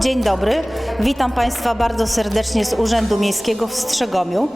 Dzień dobry, witam Państwa bardzo serdecznie z Urzędu Miejskiego w Strzegomiu.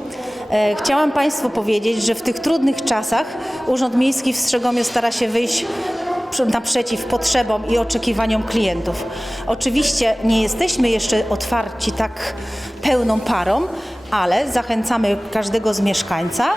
E, Chciałam Państwu powiedzieć, że w tych trudnych czasach Urząd Miejski w Strzegomiu stara się wyjść naprzeciw potrzebom i oczekiwaniom klientów. Oczywiście nie jesteśmy jeszcze otwarci tak pełną parą, ale zachęcamy każdego z mieszkańca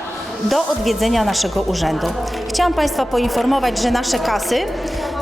do odwiedzenia naszego urzędu. Chciałam Państwa poinformować, że nasze kasy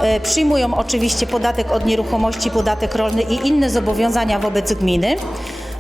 e, przyjmują oczywiście podatek od nieruchomości, podatek rolny i inne zobowiązania wobec gminy.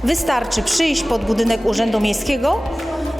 Wystarczy przyjść pod budynek Urzędu Miejskiego,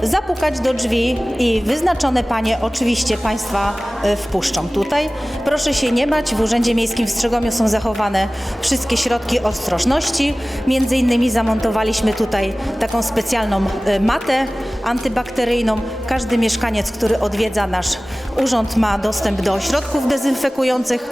zapukać do drzwi i wyznaczone panie oczywiście Państwa e, wpuszczą tutaj. Proszę się nie bać, w Urzędzie Miejskim w Strzegomiu są zachowane wszystkie środki ostrożności. Między innymi zamontowaliśmy tutaj taką specjalną e, matę antybakteryjną. Każdy mieszkaniec, który odwiedza nasz urząd ma dostęp do środków dezynfekujących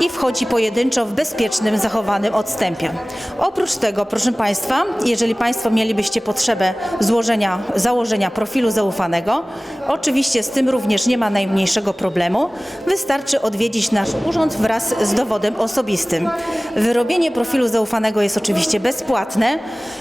i wchodzi pojedynczo w bezpiecznym, zachowanym odstępie. Oprócz tego, proszę Państwa, jeżeli Państwo mielibyście potrzebę złożenia, założenia profilu zaufanego, oczywiście z tym również nie ma najmniejszego problemu. Wystarczy odwiedzić nasz urząd wraz z dowodem osobistym. Wyrobienie profilu zaufanego jest oczywiście bezpłatne,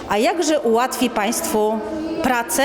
a jakże ułatwi Państwu pracę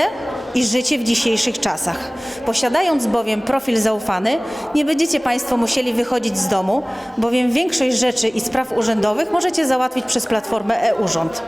i życie w dzisiejszych czasach. Posiadając bowiem profil zaufany, nie będziecie Państwo musieli wychodzić z domu, bowiem większość rzeczy i spraw urzędowych możecie załatwić przez platformę e-Urząd.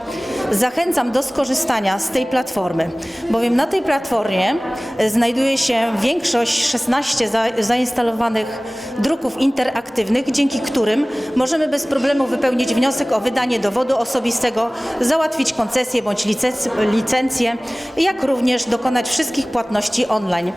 Zachęcam do skorzystania z tej platformy, bowiem na tej platformie e, znajduje się większość 16 za, zainstalowanych druków interaktywnych, dzięki którym możemy bez problemu wypełnić wniosek o wydanie dowodu osobistego, załatwić koncesję bądź licenc- licencję, jak również dokonać wszystkich płatności online.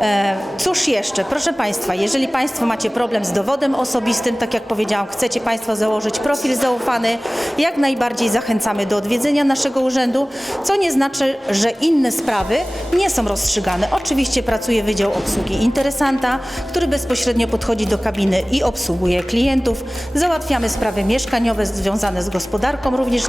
E, Cóż jeszcze? Proszę Państwa, jeżeli Państwo macie problem z dowodem osobistym, tak jak powiedziałam, chcecie Państwo założyć profil zaufany, jak najbardziej zachęcamy do odwiedzenia naszego urzędu, co nie znaczy, że inne sprawy nie są rozstrzygane. Oczywiście pracuje Wydział Obsługi Interesanta, który bezpośrednio podchodzi do kabiny i obsługuje klientów. Załatwiamy sprawy mieszkaniowe związane z gospodarką, również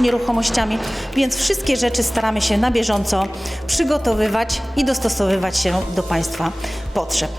nieruchomościami, więc wszystkie rzeczy staramy się na bieżąco przygotowywać i dostosowywać się do Państwa potrzeb.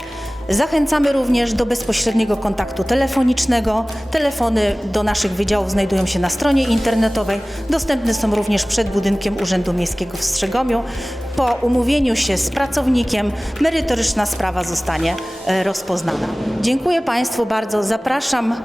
Zachęcamy również do bezpośredniego kontaktu telefonicznego. Telefony do naszych wydziałów znajdują się na stronie internetowej. Dostępne są również przed budynkiem Urzędu Miejskiego w Strzegomiu. Po umówieniu się z pracownikiem merytoryczna sprawa zostanie e, rozpoznana. Dziękuję Państwu bardzo. Zapraszam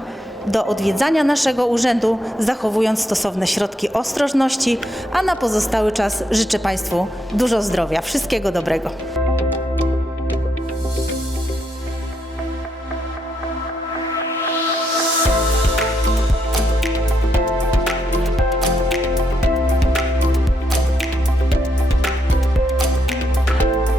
do odwiedzania naszego urzędu, zachowując stosowne środki ostrożności, a na pozostały czas życzę Państwu dużo zdrowia. Wszystkiego dobrego.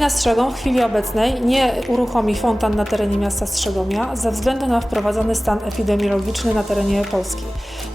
Gmina Strzegom w chwili obecnej nie uruchomi fontan na terenie miasta Strzegomia ze względu na wprowadzony stan epidemiologiczny na terenie Polski.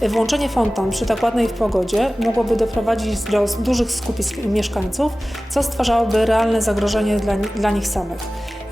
Włączenie fontan przy tak ładnej pogodzie mogłoby doprowadzić do dużych skupisk mieszkańców, co stwarzałoby realne zagrożenie dla, dla nich samych.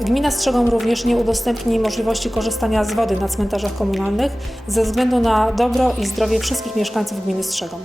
Gmina Strzegom również nie udostępni możliwości korzystania z wody na cmentarzach komunalnych ze względu na dobro i zdrowie wszystkich mieszkańców gminy Strzegom.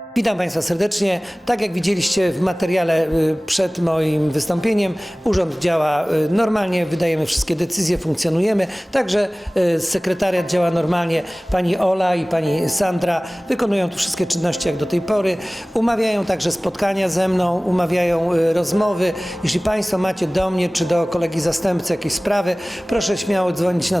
Witam Państwa serdecznie. Tak jak widzieliście w materiale y, przed moim wystąpieniem, urząd działa y, normalnie, wydajemy wszystkie decyzje, funkcjonujemy. Także y, sekretariat działa normalnie. Pani Ola i pani Sandra wykonują tu wszystkie czynności jak do tej pory. Umawiają także spotkania ze mną, umawiają rozmowy. Jeśli Państwo macie do mnie czy do kolegi zastępcy jakieś sprawy, proszę śmiało dzwonić na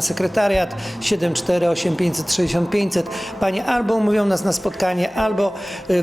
sekretariat 748 560 500. Panie albo umówią nas na spotkanie, albo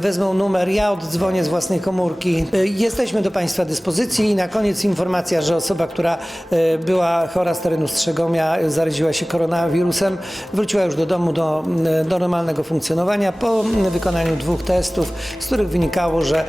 wezmą numer, ja oddzwonię z własnej komórki. Y, Jesteśmy do Państwa dyspozycji i na koniec informacja, że osoba, która y, była chora z terenu Strzegomia, zaraziła się koronawirusem, wróciła już do domu do, y, do normalnego funkcjonowania po wykonaniu dwóch testów, z których wynikało, że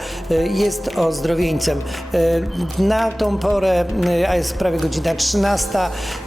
jest ozdrowieńcem. Na tą porę, a jest prawie godzina 13,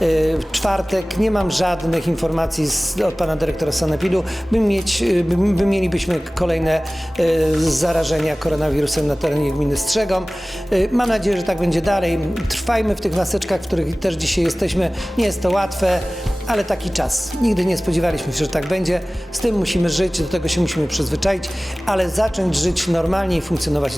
y, w czwartek, nie mam żadnych informacji z, od pana dyrektora Sanepidu, by, mieć, by, by mielibyśmy kolejne y, zarażenia koronawirusem na terenie gminy Strzegom. Y, Mam nadzieję, że tak będzie dalej. Trwajmy w tych maseczkach, w których też dzisiaj jesteśmy. Nie jest to łatwe, ale taki czas. Nigdy nie spodziewaliśmy się, że tak będzie. Z tym musimy żyć, do tego się musimy przyzwyczaić, ale zacząć żyć normalnie i funkcjonować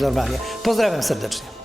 normalnie. Pozdrawiam serdecznie.